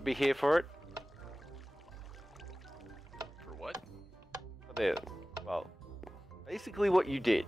be here for it. For what? For the, well, basically what you did.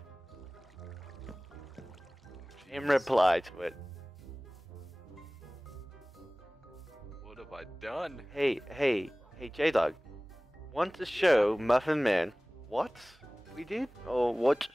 In reply to it. What have I done? Hey, hey, hey, JDawg. Want to show Muffin Man what we did or what?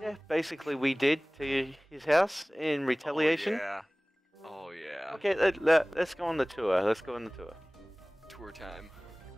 Yeah, basically we did to his house in oh, retaliation. Oh, yeah. Yeah. Okay, let, let, let's go on the tour. Let's go on the tour. Tour time.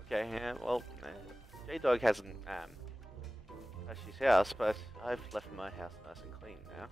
Okay, yeah, well, JDawg hasn't um, touched his house, but I've left my house nice and clean now.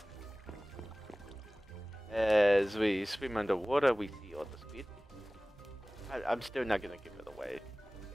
As we swim underwater, we see all the squid. I, I'm still not gonna give it away.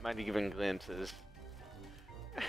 I'm only giving glimpses.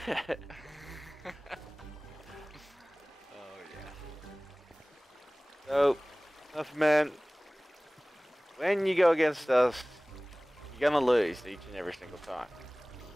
Oh yeah. so, tough man, when you go against us, you're gonna lose each and every single time.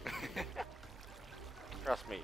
Trust me.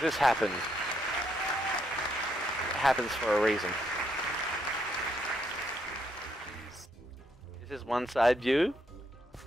This happens. It happens for a reason. This is one side view.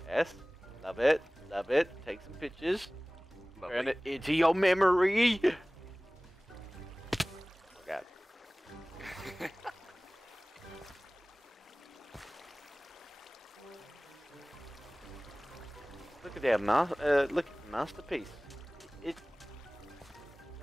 Yes. Love it. Love it. Take some pictures. Turn it into your memory. Look at that ma- uh, look masterpiece. It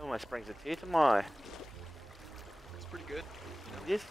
almost brings a tear to my eye. It's pretty good. You know? Yes.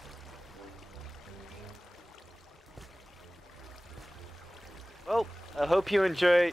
Well, I hope you enjoy.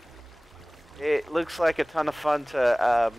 It looks like a ton of fun to um,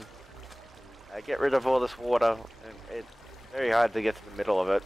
uh, get rid of all this water, and it's very hard to get to the middle of it.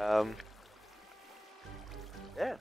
Um, yeah.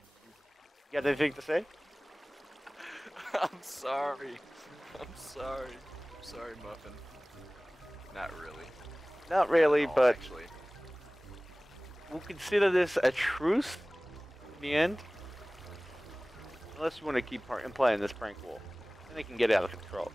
You got anything to say? I'm sorry. I'm sorry. I'm sorry, Muffin. Not really. Not really, Oh, but actually. we'll consider this a truce in the end. Unless you want to keep playing this prank war. Then it can get out of control.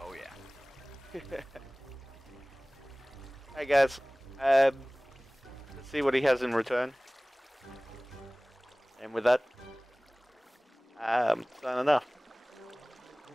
Oh yeah. Hey guys, um, let's see what he has in return. And with that, I'm signing off.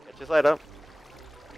Catch you later.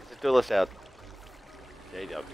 It's a Duelist out. J-Dub.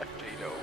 J-Dub.